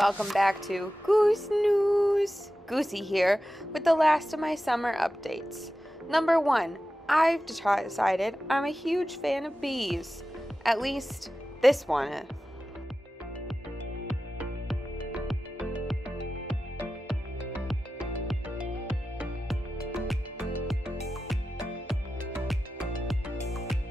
welcome back to Goose News. Goosey here with the last of my summer updates. Number one, I've decided I'm a huge fan of bees. At least this one.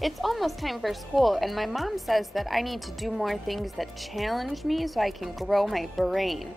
It's almost time for school, and my mom says that I need to do more things that challenge me so I can grow my brain.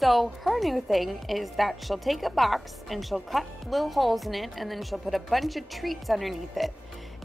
So, her new thing is that she'll take a box and she'll cut little holes in it, and then she'll put a bunch of treats underneath it.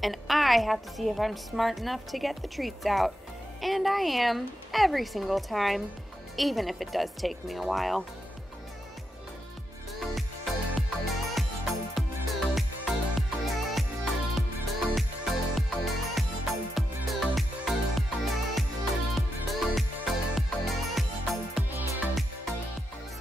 And I have to see if I'm smart enough to get the treats out. And I am every single time, even if it does take me a while.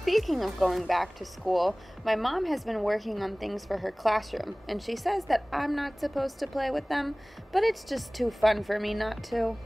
Speaking of going back to school, my mom has been working on things for her classroom, and she says that I'm not supposed to play with them, but it's just too fun for me not to.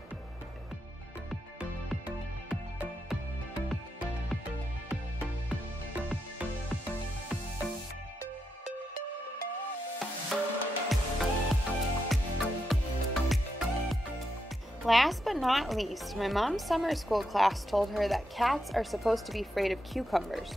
Last but not least, my mom's summer school class told her that cats are supposed to be afraid of cucumbers.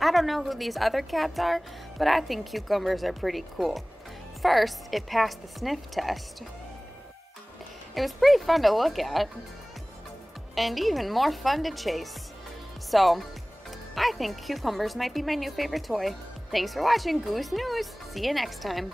I don't know who these other cats are, but I think cucumbers are pretty cool. First, it passed the sniff test. It was pretty fun to look at, and even more fun to chase. So, I think cucumbers might be my new favorite toy. Thanks for watching Goose News. See you next time.